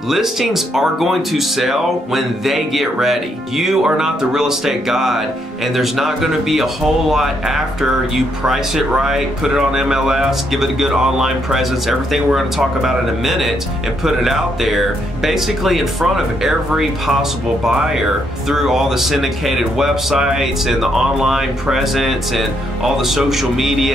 Listings are going to sell when they get ready. You are not the real estate god, and there's not going to be a whole lot after you price it right, put it on MLS, give it a good online presence, everything we're going to talk about in a minute, and put it out there basically in front of every possible buyer through all the syndicated websites and the online presence and all the social media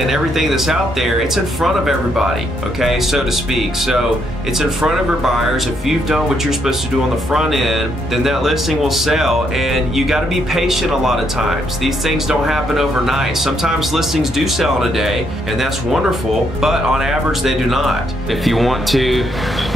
and everything that's out there. It's in front of everybody, okay, so to speak. So it's in front of your buyers. If you've done what you're supposed to do on the front end, then that listing will sell. And you got to be patient a lot of times. These things don't happen overnight. Sometimes listings do sell in a day, and that's wonderful, but on average, they do not. If you want to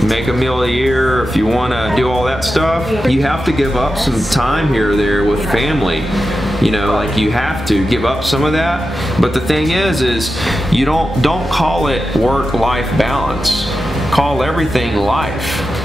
make a meal a year, if you want to do all that stuff, you have to give up some time here or there with family you know like you have to give up some of that but the thing is is you don't don't call it work life balance call everything life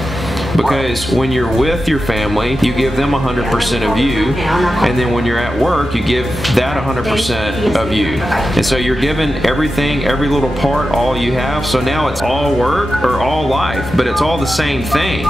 because when you're with your family, you give them 100% of you, and then when you're at work, you give that 100% of you. And so you're given everything, every little part, all you have. So now it's all work or all life, but it's all the same thing.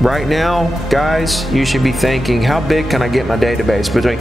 Right now, guys, you should be thinking, how big can I get my database? Between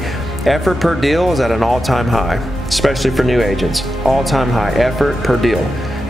effort per deal is at an all-time high, especially for new agents. All-time high effort per deal.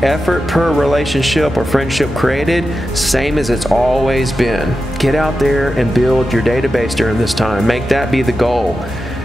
Effort per relationship or friendship created, same as it's always been. Get out there and build your database during this time. Make that be the goal.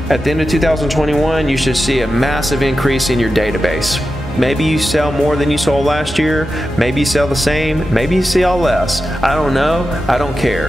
At the end of 2021, you should see a massive increase in your database. Maybe you sell more than you sold last year. Maybe you sell the same. Maybe you sell less. I don't know. I don't care.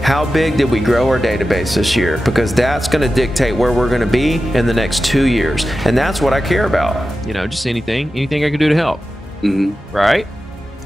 How big did we grow our database this year? Because that's going to dictate where we're going to be in the next two years. And that's what I care about. You know, just anything, anything I can do to help. Mm-hmm. Right?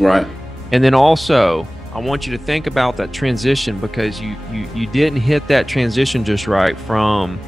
Right. And then also, I want you to think about that transition because you, you, you didn't hit that transition just right from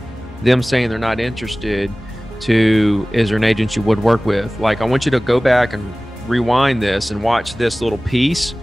them saying they're not interested to is there an agent you would work with. Like, I want you to go back and rewind this and watch this little piece.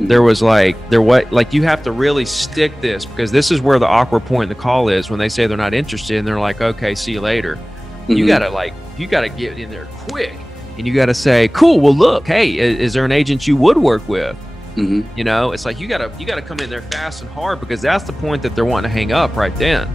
There was like, there what, like, you have to really stick this because this is where the awkward point in the call is when they say they're not interested and they're like, okay, see you later. Mm-hmm. You got to, like, you got to get in there quick and you got to say, "Cool. Well, look, hey, is, is, there an agent you would work with?" Mm-hmm. You know, it's like you got to you got to come in there fast and hard because that's the point that they're wanting to hang up right then.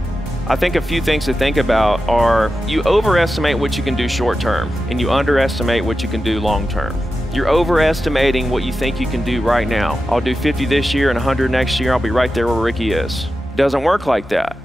I think a few things to think about are you overestimate what you can do short term and you underestimate what you can do long term. You're overestimating what you think you can do right now. I'll do 50 this year and 100 next year. I'll be right there where Ricky is. Doesn't work like that.